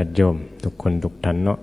ญาติโยมทุกคนทุกท่านเนาะ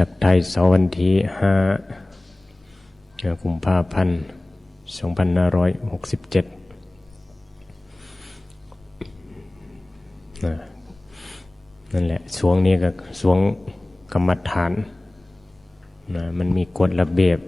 รักไทยเสาร์วันที่ห้ากุมภาพันธ์สองพันห้าร้อยหกสิบเจ็ดนั่นแหละช่วงนี้ก็ช่วงกรรมฐานนะมันมีกฎระเบียบ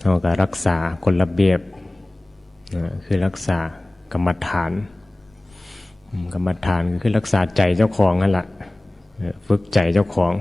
เท่ากับรักษากฎระเบียบนะคือรักษากรรมฐาน กรรมฐานคือรักษาใจเจ้าของนั่นแหละฝึกใจเจ้าของ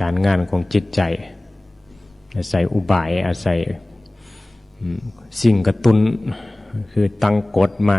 การงานของจิตใจ อาศัยอุบายอาศัยสิ่งกระตุนคือตั้งกฎมา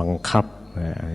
บังคับ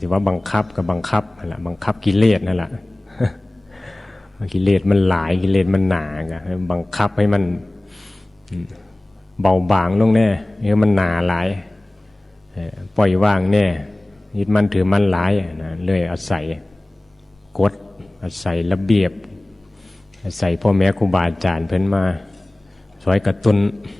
ที่ว่าบังคับกับบังคับนั่นแหละบังคับกิเลสนั่นแหละกิเลสมันหลายกิเลสมันหนาก็บังคับให้มันเบาบางลงแน่ให้มันหนาหลาย ปล่อยว่างแน่ยึดมันถือมันหลายนะเลยอาศัยกฎอาศัยระเบียบ อาศัยพ่อแม่ครูบาอาจารย์เพิ่นมาสอยกระตุน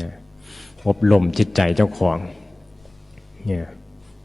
นะอบรมจิตใจเจ้าของเนี่ย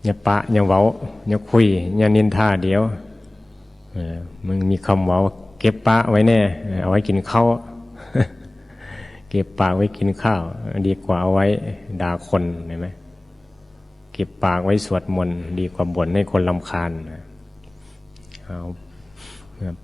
อย่าปะอย่าเว้าอย่าคุยอย่านินท่าเดียวมึงมีคำเว้าเก็บปะไว้แน่ เอาไว้กินข้าวเก็บปากไว้กินข้าว ดีกว่าเอาไว้ด่าคนเห็นไหม ก็บปากไว้สวดมนต์ดีกว่าบ่นให้คนลำคาญเอา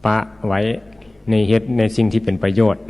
ปะไว้ในเฮ็ดในสิ่งที่เป็นประโยชน์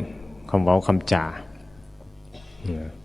คำเว้าคำจ่า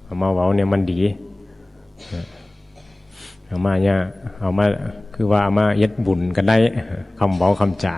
เอามาเว้าเนี่ยมันดีเอามาเนี่ยเอามาคือว่าเอามาเย็ดบุญก็ได้คำเว้าคำจ่า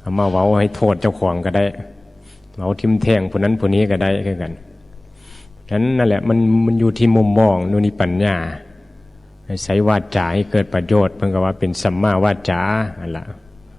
เอามาเว้าให้โทษเจ้าของก็ได้เว้าทิมแทงผู้นั้นผู้นี้ก็ได้คือกันนั้นนั่นแหละมันมันอยู่ที่มุมมองนู่นนี่ปัญญา ใช้วาจาให้เกิดประโยชน์เพิ่งก็ว่าเป็นสัมมาวาจาอะไร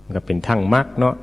มันก็เป็นทั้งมรรคเนาะ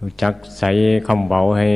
รู้จักใช้คำเบาให้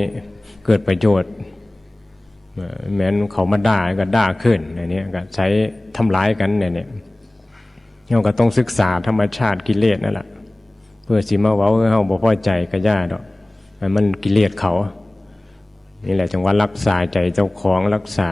เกิดประโยชน์แม้นเขามาด่าก็ด่าขึ้นอันนี้ก็ใช้ทำร้ายกันเนี่ยเราก็ต้องศึกษาธรรมชาติกิเลสนั่นแหละเพื่อสิมาเว้าให้เขาบ่พอใจก็ย่าดอกมันกิเลสเขา นี่แหละจังว่ารักษาใจเจ้าของรักษา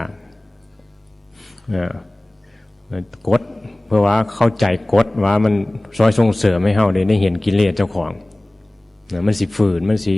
กดเพื่อว่าเข้าใจกดว่ามันซอยส่งเสริมให้เฮาได้ได้เห็นกิเลสเจ้าของนะมันสิฝืนมันสิ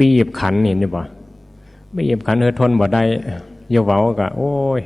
บีบขันเห็นไหมบ่บีบขันเฮอทนบ่ได้เยาเว้าก็โอ้ย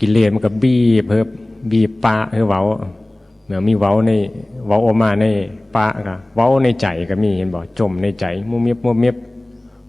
กิเลสมันก็บีบเพิ่บีบปะเฮอเว้าเมื่อมีเว้าในเว้าออกมาในปะก็เว้าในใจก็มีเห็นบ่จมในใจมุมเมียบมุมเมียบ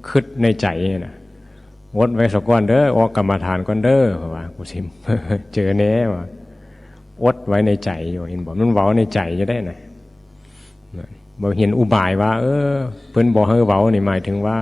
คึดในใจนะ วดไว้สักก้อนเด้อออกกรรมฐานก้อนเด้อว่ากูสิมเจอแน่ว่าวดไว้ในใจอยู่เห็นบอกมันเว้าในใจจะได้ไงบอกเห็นอุบายว่า เออ เพิ่นบอกให้เว้านี่หมายถึงว่า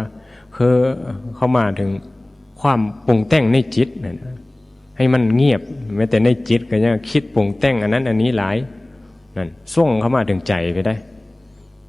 คือเข้ามาถึงความปรุงแต่งในจิตนะให้มันเงียบแม้แต่ในจิตก็ยังคิดปรุงแต่งอันนั้น อันนี้หลายนั่นส่งเข้ามาถึงใจไปได้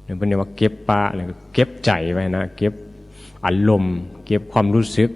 เนี่ยเป็นว่าเก็บปะแล้วเก็บใจไว้นะเก็บ อารมณ์เก็บความรู้สึก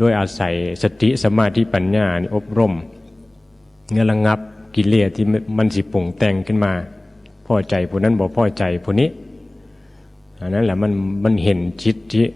ด้วยอาศัยสติสมาธิปัญญาอบรมเงื่อระงับกิเลสที่มันสิปุ่งแต่งขึ้นมาพอใจผู้นั้นบอกพอใจผู้นี้อันนั้นแหละมันมันเห็นจิตที่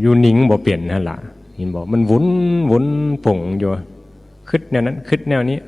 อยู่นิ่งบ่เปลี่ยนนั่นแหละเห็นบอกมันวุ้นวุ้นปุ่งอยู่คึดแนวนั้นคึดแนวนี้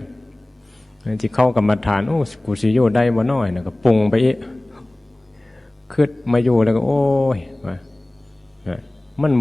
ที่เข้ากับมาทานโอ้กูสิโยได้บ่น้อยนะก็ปุ่งไปอีกคึดมาอยู่แล้วก็โอ้ยมั มัน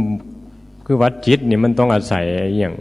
คือวัดจิตนี่มันต้องอาศัยอย่าง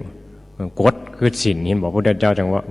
กฎคือศีลเห็นบอกพระพุทธเจ้าจังว่า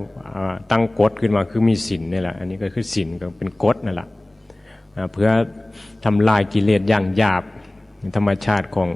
ตั้งกฎขึ้นมาคือมีศีลนี่แหละอันนี้ก็คือศีลก็เป็นกฎนั่นแหละเพื่อทำลายกิเลสอย่างหยาบธรรมชาติของ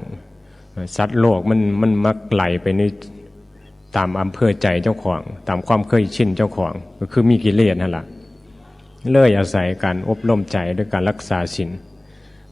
สัตว์โลกมันมันมักไหลไปในตามอำเภอใจเจ้าของ ตามความเคยชินเจ้าของ ก็คือมีกิเลสนั่นแหละเลยอาศัยการอบรมใจด้วยการรักษาศีล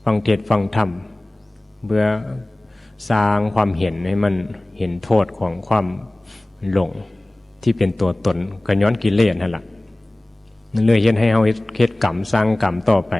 ฟังเทศฟังธรรมเบื่อ สร้างความเห็นให้มันเห็นโทษของความหลงที่เป็นตัวตนก็ย้อนกิเลสนั่นแหละเลยเฮ็ดให้เขาเฮ็ดกรรมสร้างกรรมต่อไป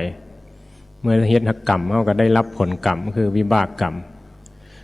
เมื่อเฮ็ดกรรมเขาก็ได้รับผลกรรมคือวิบากกรรม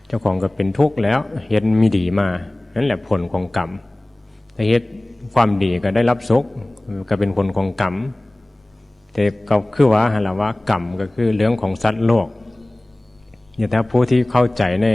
เจ้าของก็เป็นทุกข์แล้วเฮ็ดมีดีมา นั่นแหละผลของกรรมถ้าเฮ็ดความดีก็ได้รับสุขก็เป็นผลของกรรมแต่ก็คือว่าหละว่ากรรมก็คือเรื่องของสัตว์โลก ย่างถ้าผู้ที่เข้าใจใน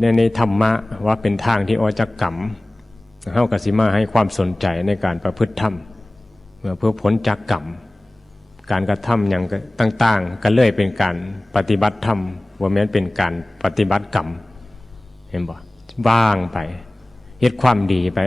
ในในธรรมะว่าเป็นทางที่ออกจากกรรมเฮาก็สิมาให้ความสนใจในการประพฤติธรรมเพื่อผลจากกรรมการกระทำอย่างต่าง ๆ ก็เลยเป็นการปฏิบัติธรรมว่าแม้นเป็นการปฏิบัติกรรมเห็นบ่บ้างไปเฮ็ดความดีไป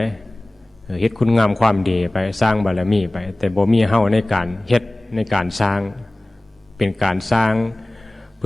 เฮ็ดคุณงามความดีไปสร้างบารมีไป แต่บ่มีเฮาในการเฮ็ดในการสร้างเป็นการสร้าง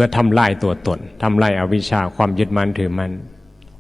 พื่อทำลายตัวตนทำลายอวิชชาความยึดมั่นถือมัน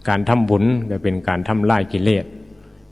การทำบุญก็เป็นการทำลายกิเลส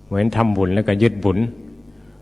เหมือนทำบุญแล้วก็ยึดบุญ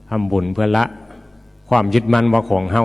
ทำบุญเพื่อละความยึดมั่นว่าของเฮา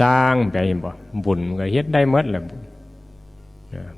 สร้างไปเห็นบ่บุญก็เฮ็ดได้หมดแหละ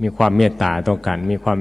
มีความเมตตาต่อกันมีความ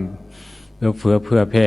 เอื้อเฟื้อเพื่อแผ่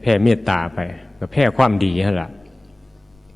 แผ่เมตตาไปก็แผ่ความดีฮะละ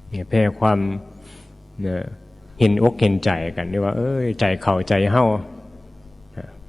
เนี่ยแผ่ความเนี่ยเห็นอกเห็นใจกันนี่ว่า เอ้ยใจเขาใจเฮา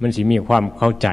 มันสิมีความเข้าใจ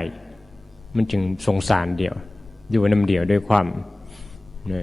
มันจึงสงสารเดียว อยู่น้ำเดียวด้วยความเนี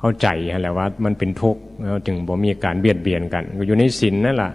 เข้าใจฮะแหละว่า มันเป็นทุกข์แล้วจึงบ่มีการเบียดเบียนกันก็อยู่ในศีลนั่นแหละ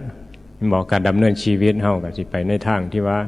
บอกการดำเนินชีวิตเฮาก็สิไปในทางที่ว่า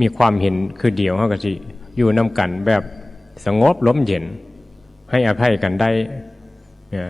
มีความเห็นคือเดียวเขาก็สิอยู่นำกันแบบสงบล้มเย็น ให้อภัยกันได้เนี่ย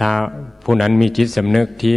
ถ้าผู้นั้นมีจิตสำนึกที่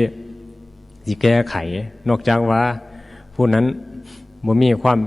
ที่แก้ไข นอกจากว่าผู้นั้น บ่มีความ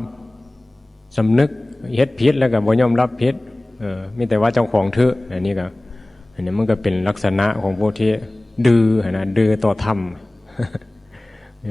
สำนึกเฮ็ดผิดแล้วก็บ่ยอมรับผิดเออมีแต่ว่าเจ้าของเถอะอันนี้ก็อันนี้มันก็เป็นลักษณะของพวกที่ดื้อนะดื้อต่อธรรม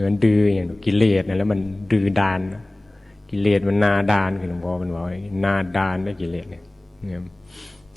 มันดื้ออย่างกิเลสนะแล้วมันดื้อดาน กิเลสมันนาดานคือหลวงพ่อมันบอกว่านาดานได้กิเลสเนี่ย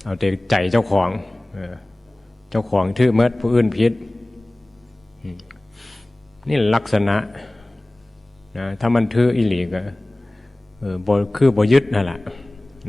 เอาแต่ใจเจ้าของเออเจ้าของทื่อเมดผู้อื่นพิษนี่ลักษณะ นะถ้ามันทื่ออิหลีก็เออบคือบยึดนั่นแหละ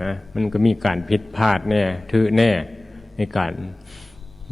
นะมันก็มีการผิดพลาดแน่ทื่อแน่ในการ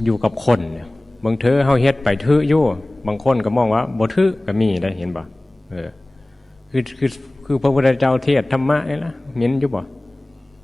อยู่กับคนเนี่ยบางเธอเฮาเฮ็ดไปทื่ออยู่บางคนก็มองว่าบ่ทื่อก็มีได้เห็นบ่เออคือคือคือพระพุทธเจ้าเทศธรรมะนี่ละเมียนอยู่บ่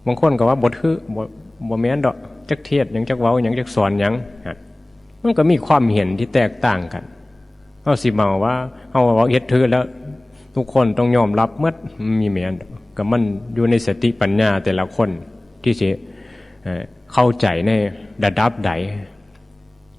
บางคนก็ว่าบทคือบ่บ่แม่นดอกจักเทศหยังจักเว้าหยังจักสอนหยังฮะมันก็มีความเห็นที่แตกต่างกันเฮาสิเมาว่าเฮาเว้าเฮ็ดถือแล้ว ทุกคนต้องยอมรับเมื่อมีแม่นดอกก็มันอยู่ในสติปัญญาแต่ละคนที่สิเอ่อเข้าใจในระดับใด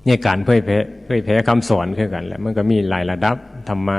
ในการเผยแพร่เผยแพร่คำสอนคือกันแหละมันก็มีหลายระดับธรรมะ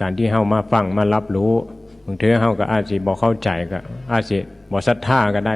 การที่เฮามาฟังมารับรู้บางเทือเฮาก็อาจสิบ่เข้าใจก็อาจสิบ่ศรัทธาก็ได้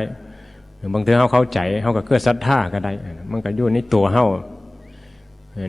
บางเทือเฮาเข้าใจเฮาก็เกิดศรัทธาก็ได้ มันก็อยู่ในตัวเฮา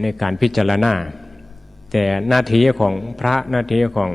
ในการพิจารณา แต่หน้าที่ของพระหน้าที่ของ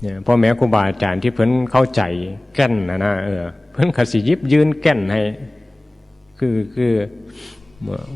เนี่ยพ่อแม่ครูบาอาจารย์ที่เพิ่นเข้าใจแก่นนะนะเออเพิ่นขสิยิบยืนแก่นให้ คือคือ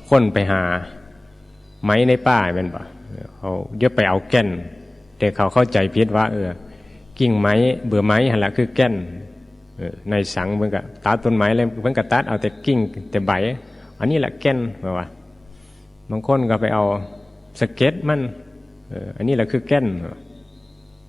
คนไปหา ไม้ในป่าเป็นปะเขาเยอะไปเอาแก่น แต่เขาเข้าใจผิดว่า เออ กิ่งไม้เบื่อไม้หันละคือแก่นเออในสังเพิ่นก็ตัดต้นไม้เลยเพิ่นก็ตัดเอาแต่กิ่งแต่ใบ อันนี้แหละแก่นแบบว่าบางคนก็ไปเอา สเก็ตมันอันนี้แหละคือแก่น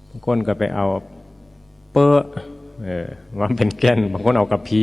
บางคนก็ไปเอาเปอร์เอว่าเป็นแก่น บางคนเอากระพี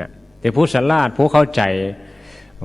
นะแต่ผู้ฉลาดผู้เข้าใจ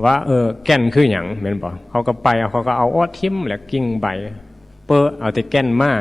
ว่าเออแก่นคืออย่างเหมือนบอกเขาก็ไปเอาเขาก็เอาอ้อทิมแหละกิ่งใบ เปอเอาแต่แก่นมา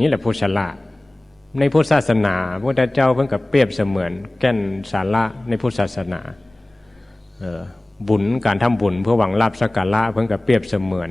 นี่แหละผู้ฉลาดในพุทธศาสนาพระพุทธเจ้าเพิ่งกับเปรียบเสมือน แก่นสาระในพุทธศาสนาออบุญการทำบุญเพื่อหวังลาบสักการะเพิ่งกับเปรียบเสมือน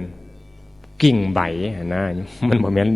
กิ่งใบนะมันเหมือน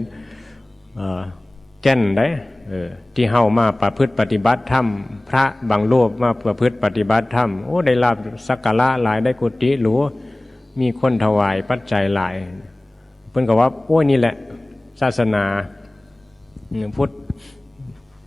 แก่นได้เออที่เฮามาประพฤติปฏิบัติธรรมพระบางรูปมาประพฤติปฏิบัติธรรมโอ้ได้ลาบสักการะหลายได้กุฏิหรูมีคนถวายปัจจัยหลาย เพิ่นก็ว่าโอ้นี่แหละ ศาสนาพุทธ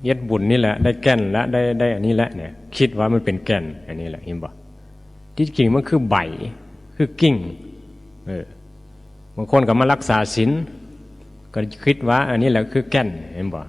เย็ดบุญนี่แหละ ได้แก่นและได้ได้อันนี้แหละเนี่ย คิดว่ามันเป็นแก่น อันนี้แหละเห็นบ่ที่จริงมันคือใบคือกิ่ง เออ บางคนก็มารักษาศีลก็คิดว่า อันนี้แหละคือแก่นเห็นบ่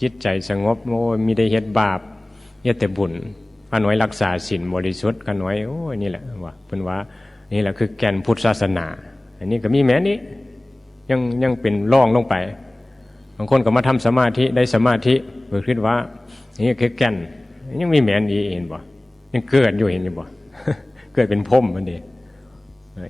จิตใจสงบโอ้มีได้เฮ็ดบาปเฮ็ดแต่บุญกันไว้รักษาศีลบริสุทธิ์กันไว้โอ้ยนี่แหละว่าเพิ่นว่านี่แหละคือแก่นพุทธศาสนา อันนี้ก็มีแม้นี้ยังยังเป็นร่องลงไปบางคนก็มาทำสมาธิได้สมาธิเพื่อคิดว่านี่คือแก่นยังมีแมนอีเห็นบ่ยังเกิดอยู่เห็นอยู่บ่เกิดเป็นพรมมันดี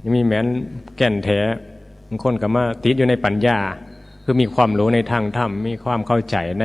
ยังมีแมนแก่นแท้ บางคนก็มาติดอยู่ในปัญญา คือมีความรู้ในทางธรรมมีความเข้าใจใน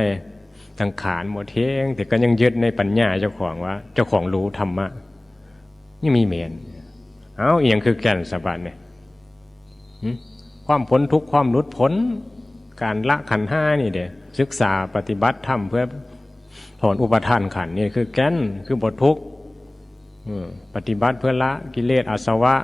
ทางขานหมดเทงแต่ก็ยังยึดในปัญญาเจ้าของว่า เจ้าของรู้ธรรมะยังมีเมนเอาเอียงคือแก่นสะบัดเนี่ยความพ้นทุกข์ความหลุดพ้น การละขันห้านี่เด้ศึกษาปฏิบัติธรรมเพื่อถอนอุปทานขันนี่คือแก่นคือบททุกข์ปฏิบัติเพื่อละกิเลสอาสวะ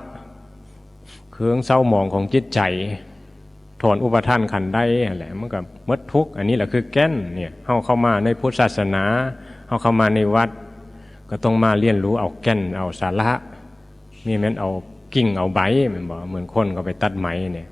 เครื่องเศร้าหมองของจิตใจถอนอุปทานขันได้แหละมันก็มดทุกอันนี้แหละคือแก่นเนี่ยเฮาเข้ามาในพุทธศาสนาเฮาเข้ามาในวัด ก็ต้องมาเรียนรู้เอาแก่นเอาสาระนี่แม้นเอากิ่งเอาใบแมันบอกเหมือนคนก็ไปตัดไม้เนี่ย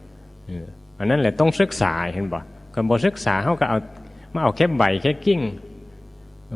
อันนั้นแหละต้องศึกษาเห็นบ่ก็บ่ศึกษาเฮาก็เอามาเอาแค่ใบแค่กิ่ง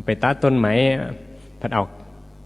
ไปตัดต้นไม้พัดเอา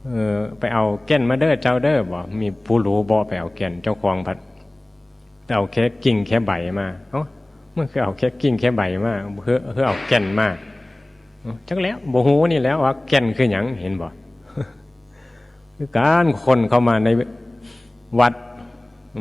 เออไปเอาแก่นมาเด้อเจ้าเด้อบ่มีผู้รู้บ่ไปเอาแก่นเจ้าของพัด เอาแค่กิ่งแค่ใบมาเอ้ามันคือเอาแค่กิ่งแค่ใบมาเพื่อเพื่อเอาแก่นมาจักแล้วโบหูนี่แล้วว่าแก่นคือหยังเห็นบ่คือการคนเข้ามาในวัด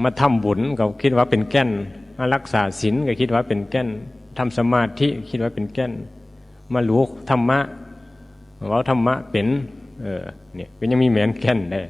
มาทำบุญก็คิดว่าเป็นแก่นมารักษาศีลก็คิดว่าเป็นแก่นทำสมาธิคิดว่าเป็นแก่น มารู้ธรรมะว่าธรรมะเป็นเออเนี่ยเป็นยังมีแมนแก่นได้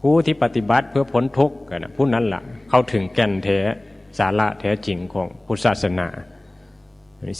ผู้ที่ปฏิบัติเพื่อพ้นทุกข์กันนะผู้นั้นละ่ะ เข้าถึงแก่นแท้สาระแท้จริงของพุทธศาสนา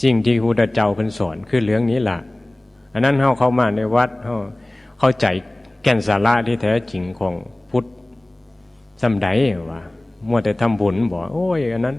สิ่งที่พระพุทธเจ้าเพิ่นสอนคือเรื่องนี้ล่ะอันนั้นเข้าเข้ามาในวัดเข้าเข้าใจแก่นสาระที่แท้จริงของพุทธสำใดว่ามัวแต่ทำบุญบอกโอ้ยอันนั้น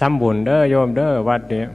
ทำบุญเด้อโยมเด้อวัดเนี้ย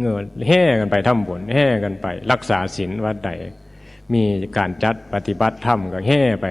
เงนแห่กันไปทำบุญแห่กันไป รักษาศีลวัดใดมีการจัดปฏิบัติธรรมก็แห่ไป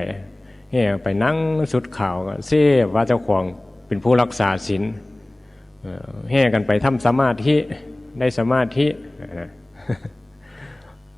ห่ไปนั่งสุดข่าวก็เสียว่าเจ้าของเป็นผู้รักษาศีลเอ่อแห่กันไปทำสมาธิได้สมาธิ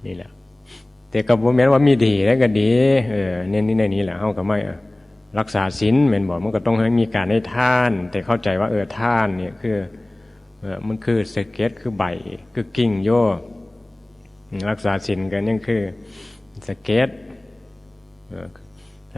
นี่แหละแต่กับแม้นว่ามีดีแล้วก็ดีเออเน้นนี่ในนี้แหละเฮาก็ไม่รักษาศีลแม่นบอกมันก็ต้องให้มีการให้ท่าน แต่เข้าใจว่าเออท่านเนี่ยคือเออมันคือสเก็ตคือใบคือกิ่งโยรักษาศีลกันยังคือสเก็ตเออ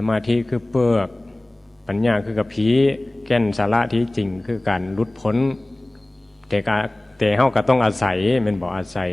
สมาธิคือเปลือก ปัญญาคือกระพีแก่นสาระที่จริงคือการหลุดพ้นแต่กาแต่เฮาก็ต้องอาศัยมันบอกอาศัย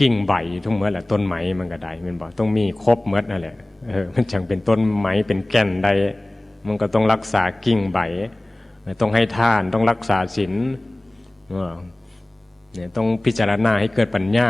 กิ่งใบทุกเมื่อแหละต้นไม้มันก็ได้มันบอกต้องมีครบเมื่อนั่นแหละเออมันจังเป็นต้นไม้เป็นแก่นใดมันก็ต้องรักษากิ่งใบต้องให้ทานต้องรักษาศีลเนี่ยต้องพิจารณาให้เกิดปัญญา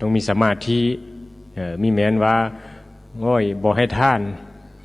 ต้องมีสมาธิมีแม้นว่า โอ้ยบ่ให้ท่าน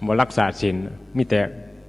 บ่รักษาศีลมีแต่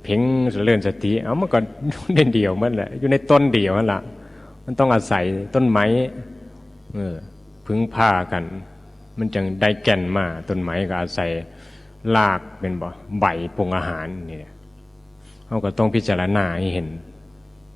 เพ่งเสริญสติเอามันก็เด่นเดียวมันแหละ อยู่ในต้นเดียวนั่นแหละมันต้องอาศัยต้นไม้เออพึ่งผ้ากัน มันจึงได้แก่นมาต้นไม้ก็อาศัยรากเป็นบ่ใบปรุงอาหารนี่เขาก็ต้องพิจารณาให้เห็น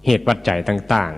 เหตุปัจจัยต่าง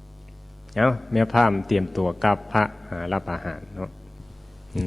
ๆ เอาแม่พามเตรียมตัวกับพระหารับอาหารเนาะ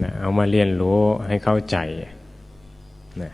นะเอามาเรียนรู้ให้เข้าใจนะ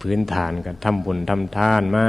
พื้นฐานกันทำบุญทำทานมา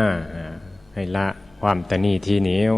ให้ละความตนีทีเหนียว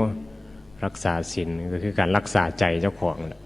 รักษาศีลก็คือการรักษาใจเจ้าของนะ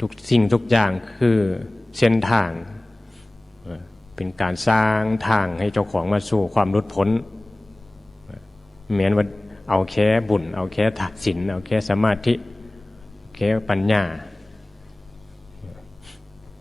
ทุกสิ่งทุกอย่างคือเส้นทางเอ่อเป็นการสร้างทางให้เจ้าของมาสู่ความรุดพ้นเหมือนว่าเอาแค่บุญ เอาแค่ศีลเอาแค่สมาธิแค่ปัญญา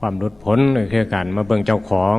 ความหลุดพ้นคือการมาเบิ่งเจ้าของ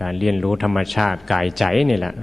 การเรียนรู้ธรรมชาติกายใจนี่แหละ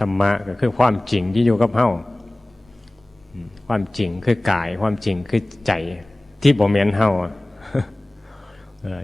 ธรรมะก็คือความจริงที่อยู่กับเฮาความจริงคือกาย ความจริงคือใจ ที่บ่แม่นเฮา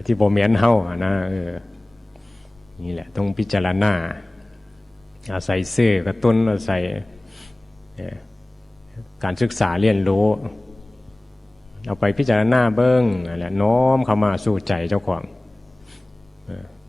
ที่บ่แม่นเฮานะเออนี่แหละต้องพิจารณาอาศัยซื่อกระตุ้นอาศัยการศึกษาเรียนรู้ เอาไปพิจารณาเบิ้งนั่นแหละน้อมเข้ามาสู่ใจเจ้าของ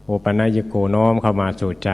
โอปัญญโกน้อมเข้ามาสู่ใจ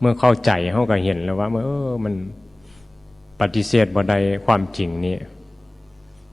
เมื่อเข้าใจเขาก็เห็นแล้วว่าเออมันปฏิเสธบ่ได้ความจริงนี้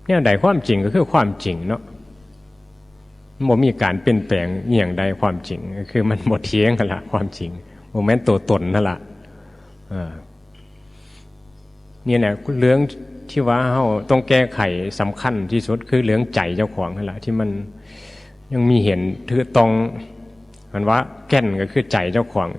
เนี่ยใดความจริงก็คือความจริงเนาะมันมีการเปลี่ยนแปลงอย่างใดความจริง คือมันหมดเทียงกันละความจริงโมเมนต์ตัวตนนั่นละออเนี่ยแหละเรื่องที่ว่าเราต้องแก้ไขสำคัญที่สุดคือเรื่องใจเจ้าของนั่นแหละที่มันยังมีเห็นถือตรงมันว่าแก่นก็คือใจเจ้าของ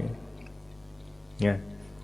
เนี่ย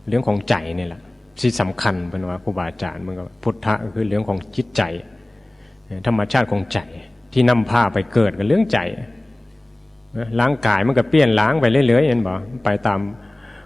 เรื่องของใจนี่แหละที่สำคัญเป็นว่าครูบาอาจารย์มันก็พุทธะก็คือเรื่องของจิตใจ ธรรมชาติของใจที่นำพาไปเกิดกับเรื่องใจล้างกายมันก็เปลี่ยนล้างไปเรื่อยๆเห็นบ่ไปตาม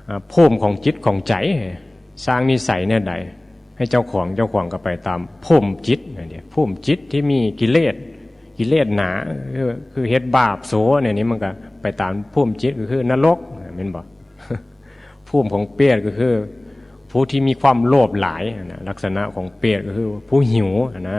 อ่าภูมิของจิตของใจ สร้างนิสัยเนี่ยใด ให้เจ้าของเจ้าของก็ไปตามภูมิจิตนั่นเดียภูมิจิตที่มีกิเลสกิเลสหนาคือคือเฮ็ดบาปโสเนี่ยนี่มันก็ไปตามภูมิจิตก็คือนรกเห็นบ่ภูมิของเปรตก็คือ ผู้ที่มีความโลภหลายนะลักษณะของเปรตก็คือ ผู้หิวนะ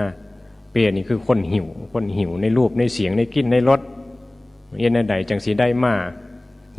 เปรตนี่คือคนหิว คนหิวในรูปในเสียงในกลิ่นในรสเย็นใดจังสีได้มา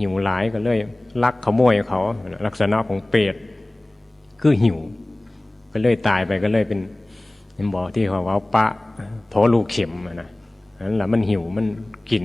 หิวหลายก็เลยลักขโมยเขาลักษณะของเปรตคือหิว ก็เลยตายไปก็เลยเป็นเห็นบอกที่เขาว่าปะโถลูกเข็มนะนั่นแหละมันหิวมันกิน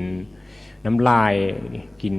น้ำลายกิน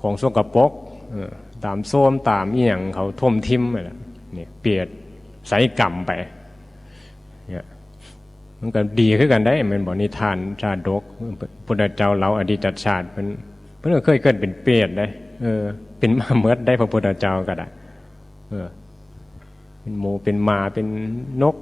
ของสกปรกเออตามโซมตามอีหยังเขาท่มทิมอะไรเนี่ยเปียดใส่กรรมไปเนี่ยมันก็ดีขึ้นกันได้เหมือนบอกนิทานชาดกพุทธเจ้าเราอดีตชาติเพิ่นเพิ่นก็เคยเกิดเป็นเปรตได้เออเป็นมาเมิดได้พระพุทธเจ้าก็ได้เออ เป็นหมูเป็นหมาเป็นนก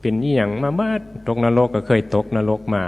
เป็นอีหยังมาเมิดตกนรกก็เคยตกนรกมา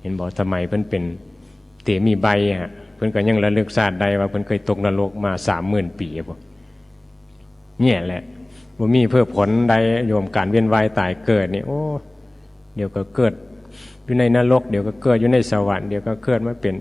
เห็นบอกสมัยเพิ่นเป็นเตมีใบฮะเพิ่นก็ยังระลึกชาติได้ว่าเพิ่นเคยตกนรกมาสามหมื่นปีบ่เนี่ยแหละบ่มีเพื่อผลใดโยมการเวียนว่ายตายเกิดนี่โอ้เดี๋ยวก็เกิดอยู่ในนรกเดี๋ยวก็เกิดอยู่ในสวรรค์เดี๋ยวก็เกิดมาเป็น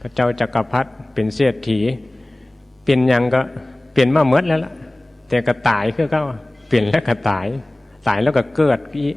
พระเจ้าจักรพรรดิเป็นเศรษฐีเป็นยังก็เปลี่ยนมาเมดแล้วล่ะ แต่ก็ตายคือเขาเปลี่ยนแล้วก็ตาย ตายแล้วก็เกิดพี่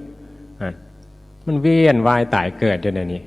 มันเวียนวายตายเกิดอยู่ในนี้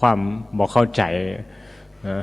ความบอกเข้าใจนะ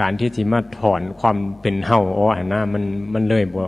การที่ที่มาถอนความเป็นเฮาอ๋อหันหน้ามันมันเลยบ่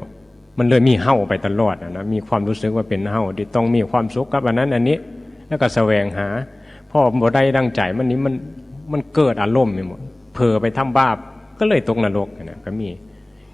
มันเลยมีเฮาไปตลอดนะมีความรู้สึกว่าเป็นเฮาที่ต้องมีความสุขกับอันนั้น อันนี้ แล้วก็แสวงหาพ่อบ่ได้ดังใจมันนี้มันมันเกิดอารมณ์ไปหมดเผลอไปทำบาปก็เลยตกนรกนะก็มี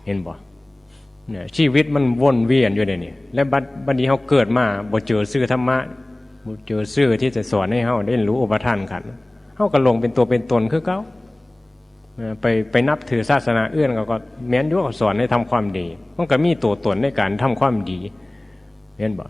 เห็นบ่ เนี่ยชีวิตมันวนเวียนอยู่ในนี้และบัดบัดนี้เฮาเกิดมาบ่เจอซื่อธรรมะบ่เจอซื่อที่จะสอนให้เฮาได้รู้อุปทานขันเขาก็ลงเป็นตัวเป็นตนคือเขาไปไปนับถือศาสนาเอื้อนเขาก็แม้นยุ่เขาสอนให้ทำความดีมันก็มีตัวตนในการทำความดีเห็นบ่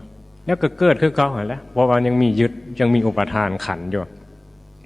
แล้วก็เกิดคือเขาหั่นแหล้วเพราะว่ายังมียึดยังมีอุปทานขันอยู่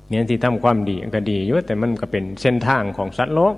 เนี่ยที่ทำความดีก็ดีอยู่แต่มันก็เป็นเส้นทางของสัตว์โลก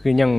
คือยัง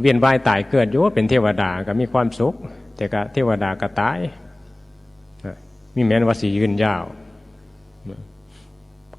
เวียนว่ายตายเกิดอยู่เป็นเทวดาก็มีความสุข แต่ก็เทวดาก็ตายมีแม้นว่าสียืนยาว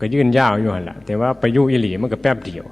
ก็ยืนยาวอยู่หันละแต่ว่าไปยู่อิหลีมันก็แป๊บเดียว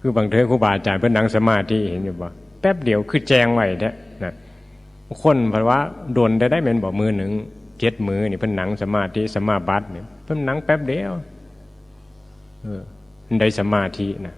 คือบางเทอครูบาอาจารย์เพิ่นนั่งสมาธิเห็นอยู่บ่แป๊บเดียวคือแจงไว้แท้นะคนเพราะว่าโดนได้ได้แม่นบ่มือหนึ่งเจ็ดมือนี่เพิ่นนั่งสมาธิสมาบัติเนี่ยเพิ่นนั่งแป๊บเดียวเออได้สมาธินะ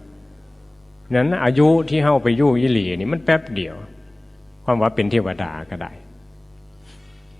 นั้นอายุที่เฮาไปยู่อิหลีนี่มันแป๊บเดียว ความว่าเป็นเทวดาก็ได้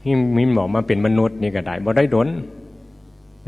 นี่มีหมอกมาเป็นมนุษย์นี่ก็ได้บ่ได้ดน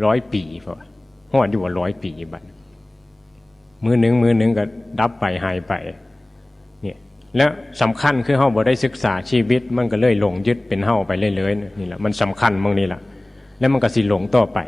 ร้อยปีพอหอดอยู่ว่าร้อยปีบัดมือหนึ่งมือหนึ่งก็ดับไปหายไปเนี่ยแล้วสำคัญคือเฮาบ่ได้ศึกษาชีวิต มันก็เลยหลงยึดเป็นเฮาไปเรื่อยๆนี่แหละมันสำคัญมองนี่แหละแล้วมันก็สิหลงต่อไป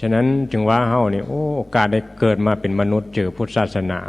ฉะนั้นจึงว่าเฮานี่โอ้โอกาสได้เกิดมาเป็นมนุษย์เจอพุทธศาสนา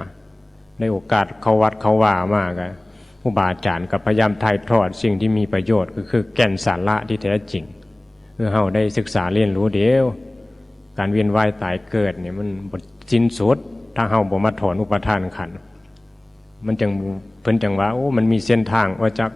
ได้โอกาสเขาวัดเขาว่ามากอะผู้บาอาจารย์กับพยายามถ่ายทอดสิ่งที่มีประโยชน์ก็คือแก่นสาระที่แท้จริงเพื่อเฮาได้ศึกษาเรียนรู้เดียว การเวียนว่ายตายเกิดเนี่ยมันบทสิ้นสุดถ้าเฮาบ่มาถอนอุปทานขัน มันจังเพิ่นจังว่าโอ้มันมีเส้นทางว่าจาก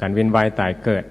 การเวียนว่ายตายเกิด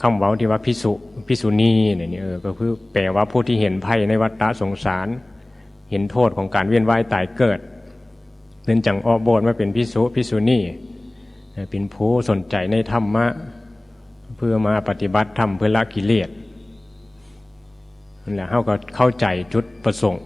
คำเว้าที่ว่าพิสุพิสุนีเนี่ยเออก็คือแปลว่าผู้ที่เห็นภัยในวัฏฏะสงสาร เห็นโทษของการเวียนว่ายตายเกิดเพิ่นจังออกโบสถ์มาเป็นพิสุพิสุนีเป็นผู้สนใจในธรรมะเพื่อมาปฏิบัติธรรมเพื่อละกิเลสนั่นแหละเฮาก็เข้าใจจุดประสงค์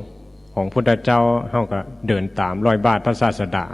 ของพุทธเจ้าเฮาก็เดินตามรอยบาทพระศาสดา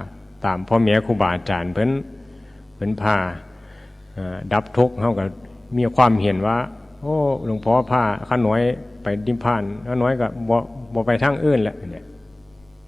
ตามพ่อแม่ครูบาอาจารย์เพิ่นเพิ่นพาดับทุกข์เฮาก็ มีความเห็นว่า โอ้หลวงพ่อพาข้าน้อยไปดิมพานข้าน้อยก็บ่บ่ไปทางอื่นแหละเนี่ย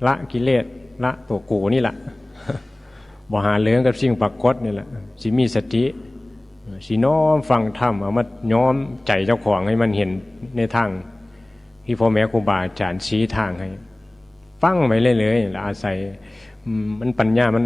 ละกิเลสละตัวกูนี่แหละบ่หาเรื่องกับสิ่งปรากฏนี่แหละสิมีสติสีน้อมฟังธรรมเอามาย้อมใจเจ้าของให้มันเห็นในทางที่พ่อแม่ครูบาอาจารย์ชี้ทางให้ฟังไปเรื่อยๆแล้วอาศัยมันปัญญามัน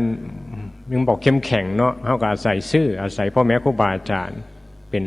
ยังบอกเข้มแข็งเนาะเฮาก็อาศัยซื่ออาศัยพ่อแม่ครูบาอาจารย์ เป็น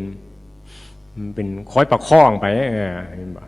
เป็นคอยประคองไปเออเห็นบ่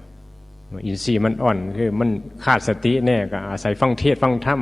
อินทรีย์มันอ่อนคือมันขาดสติแน่ก็อาศัยฟังเทศฟังธรรม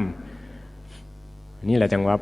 นี่แหละจังว่า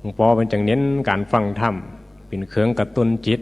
หลวงพ่อมันจังเน้นการฟังธรรมเป็นเครื่องกระตุ้นจิต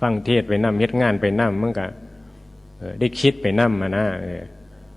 ฟังเทศไปนํเฮ็ดงานไปนํมันก็ได้คิดไปนํมานะเออ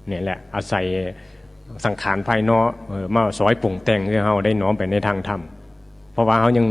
เนี่ยแหละอาศัยสังขารภายนอกเออมาสอยปรุงแต่งให้เฮาได้น้อมไปในทางธรรมเพราะว่าเขายัง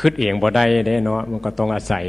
คิดเองบ่ได้เด้เนาะมันก็ต้องอาศัย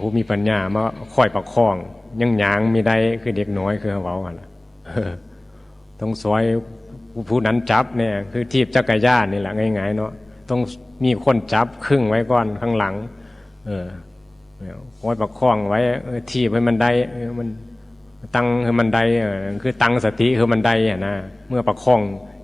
ผู้มีปัญญามาคอยประคองยังยางมีได้คือเด็กน้อยคือเขาว้าหั่นล่ะต้องซอยผู้นั้นจับเนี่ยคือทีบจักรยานนี่แหละง่ายๆเนาะต้องมีคนจับครึ่งไว้ก่อนข้างหลัง เออคอยประคองไว้ทีบให้มันได้มันตั้งคือมันได้คือตั้งสติคือมันได้อะนะเมื่อประคอง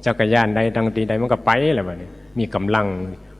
จักรยานได้ตั้งตีได้มันก็ไปแล้วบันี้มีกำลัง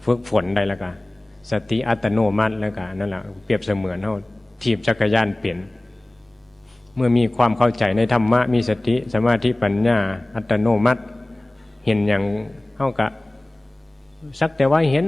ฝึกฝนได้แล้วก็สติอัตโนมัติแล้วก็นั่นแหละเปรียบเสมือนเฮาทีบจักรยานเปลี่ยน เมื่อมีความเข้าใจในธรรมะมีสติสมาธิปัญญาอัตโนมัติ เห็นอย่างเฮากะสักแต่ว่าเห็น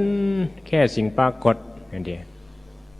แค่สิ่งปรากฏอย่างเดียว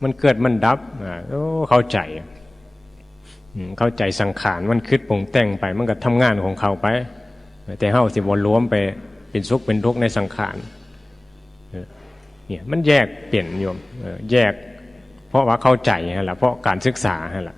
มันเกิดมันดับอ่าโอ้เข้าใจเข้าใจสังขารมันคิดปรุงแต่งไป มันก็ทำงานของเขาไป แต่เฮาสิบ่รวมไปเป็นสุขเป็นทุกข์ในสังขาร เนี่ยมันแยกเปลี่ยนโยมแยก เพราะว่าเข้าใจฮะละเพราะการศึกษาฮะละ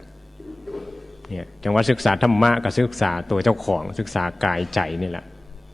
เนี่ยจังว่าศึกษาธรรมะกับศึกษาตัวเจ้าของศึกษากายใจนี่แหละ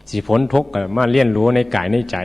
สิพ้นทุกข์มาเรียนรู้ในกายในใจ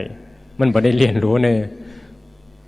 มันบ่ได้เรียนรู้ใน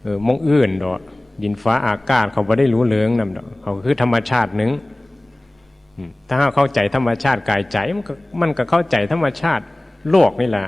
เออมองอื่นดอกดินฟ้าอากาศเขาบ่ได้รู้เรื่องนำดอกเขาคือธรรมชาติหนึ่งถ้าเข้าใจธรรมชาติกายใจมันก็มันก็เข้าใจธรรมชาติโลกนี่แหละ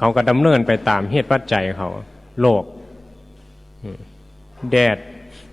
เขาก็ดำเนินไปตามเหตุปัจจัยเขา โลก แดด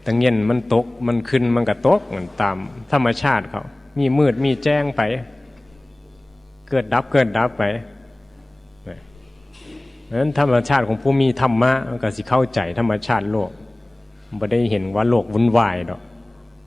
ตะเงียนมันตก มันขึ้นมันก็ตกมันตามธรรมชาติเขา มีมืดมีแจ้งไป เกิดดับเกิดดับไปเพราะฉะนั้นธรรมชาติของผู้มีธรรมะก็สิเข้าใจธรรมชาติโลกไม่ได้เห็นว่าโลกวุ่นวายดอก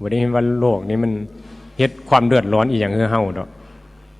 บ่ได้เห็นว่าโลกนี้มันเฮ็ดความเดือดร้อนอีหยังคือเฮาดอก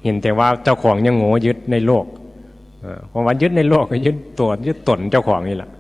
เห็นแต่ว่าเจ้าของยังโง่ยึดในโลก เออเพราะว่ายึดในโลกก็ยึดตัวยึดตนเจ้าของนี่แหละ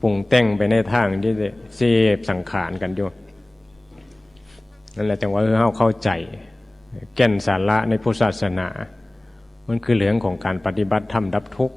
ปรุงแต่งไปในทางที่เสพสังขารกันอยู่นั่นแหละจังว่าเฮาเข้าใจ แก่นสาระในพุทธศาสนา มันคือเรื่องของการปฏิบัติธรรมดับทุกข์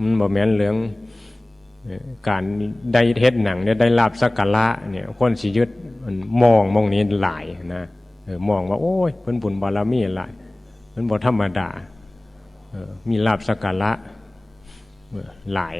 มันบ่แม่นเรื่องการได้เทศหนังเนี่ยได้ลาบสักการะเนี่ยคนสิยึดมันมองมองนี้หลายนะมองว่า โอ้ยเพิ่นบุญบารมีหลายเพิ่นบ่ธรรมดา มีลาบสักการะหลาย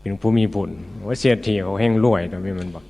เป็นผู้มีบุญว่าเสียทีเขาแห้งรวยแตรงนี้มันบอก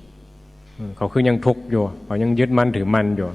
เขาคือยังทุกข์อยู่เขายังยึดมั่นถือมั่นอยู่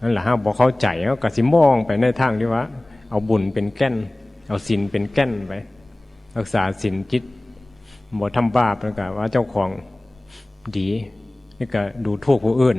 นั่นแหละฮะบอกเข้าใจเขากระสิมองไปในทางที่ว่า เอาบุญเป็นแก่นเอาศีลเป็นแก่นไป รักษาศีลจิตบ่ทำบาปแล้วก็ว่าเจ้าของดีนี่ก็ดูถูกผู้อื่น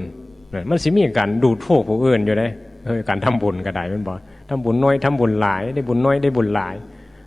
มันสิมีการดูถูกผู้อื่นอยู่ได้เฮ้ยการทำบุญก็ได้มันบอก ทำบุญน้อยทำบุญหลาย ได้บุญน้อยได้บุญหลาย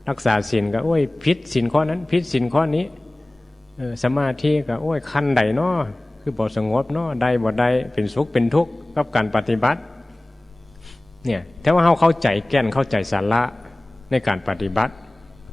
รักษาศีลก็โอ้ยพิษศีลข้อนั้น พิษศีลข้อนี้เอสมาธิก็โอ้ยขั้นใดเนาะคือบ่สงบเนาะได้บ่ได้เป็นสุขเป็นทุกข์กับการปฏิบัติเนี่ยแต่ว่าเราเข้าใจแก่นเข้าใจสาระในการปฏิบัติ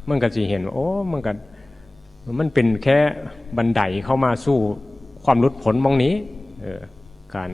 มันก็สิเห็นว่าโอ้มันก็มันเป็นแค่บันไดเข้ามาสู่ความรุดผลมองนี้เออการ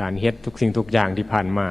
การเฮ็ดทุกสิ่งทุกอย่างที่ผ่านมา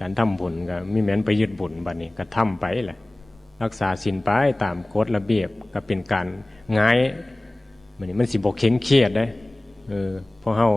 การทำบุญก็มีแม้นไปยึดบุญบัดนี้ก็ทำไปแหละ รักษาศีลไปตามกฎระเบียบก็เป็นการง่ายมันนี่มันสิบกเข็งเครียดได้เออเพราะเฮา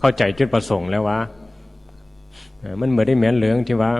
เข้าใจจุดประสงค์แล้วว่ามันเหมือนได้แม้นเหลืองที่ว่า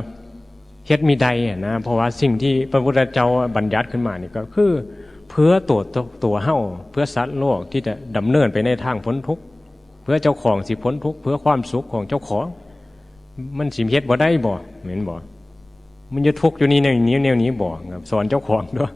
เฮ็ดมีใดนะเพราะว่าสิ่งที่พระพุทธเจ้าบัญญัติขึ้นมานี่ก็คือ เพื่อตัวตัวตัวเฮาเพื่อสัตว์โลกที่จะดำเนินไปในทางพ้นทุกข์เพื่อเจ้าของสิพ้นทุกข์เพื่อความสุขของเจ้าของ มันสิเฮ็ดบ่ได้บ่เหม็นบ่มันจะทุกข์อยู่นี่แนวนี้แนวนี้บ่ครับสอนเจ้าของด้วย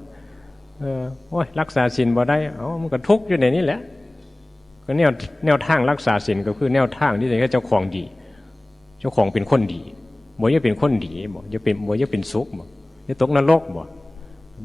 เออโอ้ยรักษาศีลบ่ได้เอ้ามันก็ทุกข์อยู่ในนี้แหละก็แนวแนวทางรักษาศีลก็คือแนวทางที่จะให้เจ้าของดี เจ้าของเป็นคนดีบ่จะเป็นคนดีบ่จะเป็นบ่จะเป็นสุขบ่จะตกนรกบ่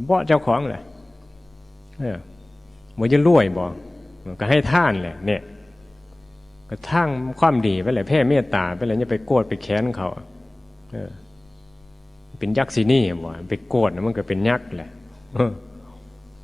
บ่เจ้าของแหละเออบ่จะรวยบ่ก็ให้ท่านแหละเนี่ย ก็ทั้งความดีไปแหละแพ่เมตตาไปแหละอย่าไปโกรธไปแค้นเขาเออ เป็นยักษ์สินี่บ่ไปโกรธมันก็เป็นยักษ์แหละเออ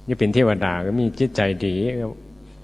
อย่เป็นเทวดาก็มีจิตใจดี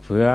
เฟือ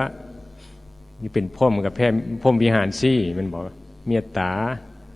นี่เป็นพ่อมกับแพ่พ่อมวิหารซี่มันบอกเมตตา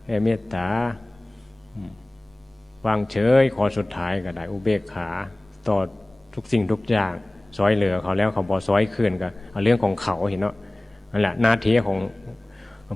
แพ่เมตตาวางเฉยขอสุดท้ายก็ได้ อุเบกขาต่อทุกสิ่งทุกอย่างซอยเหลือเขาแล้วเขาบอซอยคืนก็เอาเรื่องของเขาเห็นเนาะ นั่นแหละหน้าที่ของ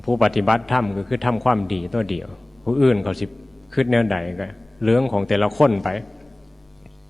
ผู้ปฏิบัติธรรมก็คือทำความดีตัวเดียว ผู้อื่นเขาสิขึ้นแนวใดก็เรื่องของแต่ละคนไป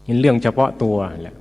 นี่เรื่องเฉพาะตัวแหละ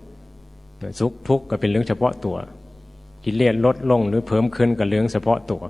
สุขทุกข์ก็เป็นเรื่องเฉพาะตัวกิเลสลดลงหรือเพิ่มขึ้นกับเรื่องเฉพาะตัว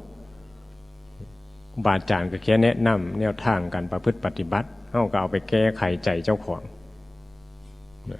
บาอาจารย์ก็แค่แนะนำแนวทางการประพฤติปฏิบัติเขาก็เอาไปแก้ไขใจเจ้าของ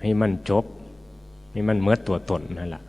ให้มันจบให้มันเมื่อตัวตนนั่นแหละ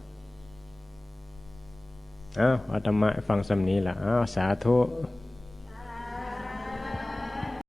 อ้าวอาตมาฟังสำนี้ละอ้าวสาธุ